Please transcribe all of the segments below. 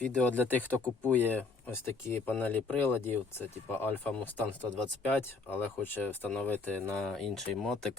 Відео для тих, хто купує ось такі панелі приладів. Це типу Alpha Mustang 125, але хоче встановити на інший мотик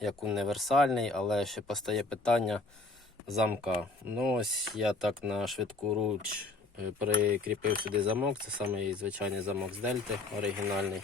як універсальний, але ще постає питання замка. Ну ось я так на швидку руч е, прикріпив сюди замок. Це самий звичайний замок з дельти, оригінальний.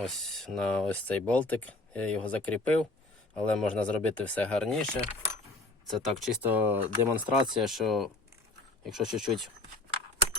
Ось на ось цей болтик. Я його закріпив, але можна зробити все гарніше. Це так чисто демонстрація, що якщо чуть-чуть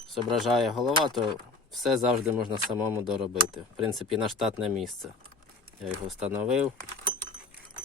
зображає голова, то все завжди можна самому доробити. В принципі, на штатне місце. Я його встановив.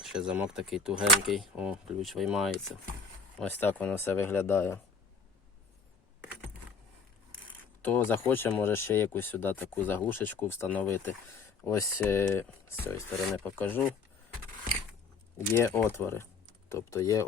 Ще замок такий тугенький. О, ключ виймається. Ось так воно все виглядає. Хто захоче, може ще якусь сюди таку заглушечку встановити. Ось е, з цієї сторони покажу. Є отвори. Тобто є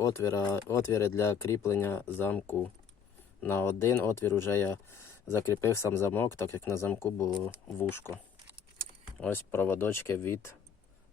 отвіри для кріплення замку. На один отвір вже я закріпив сам замок, так як на замку було вушко. Ось проводочки від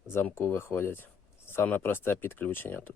замку виходять. Саме просте підключення тут.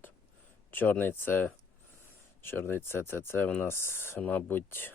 Чорний це. Чорний це, це, це у нас, мабуть.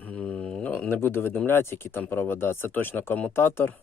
Ну, не буду видумляти, які там провода. Це точно комутатор.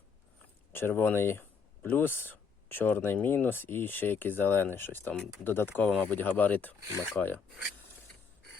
Червоний плюс, чорний мінус і ще якийсь зелений щось там. Додатково, мабуть, габарит вмикає.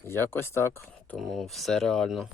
Якось так. Тому все реально.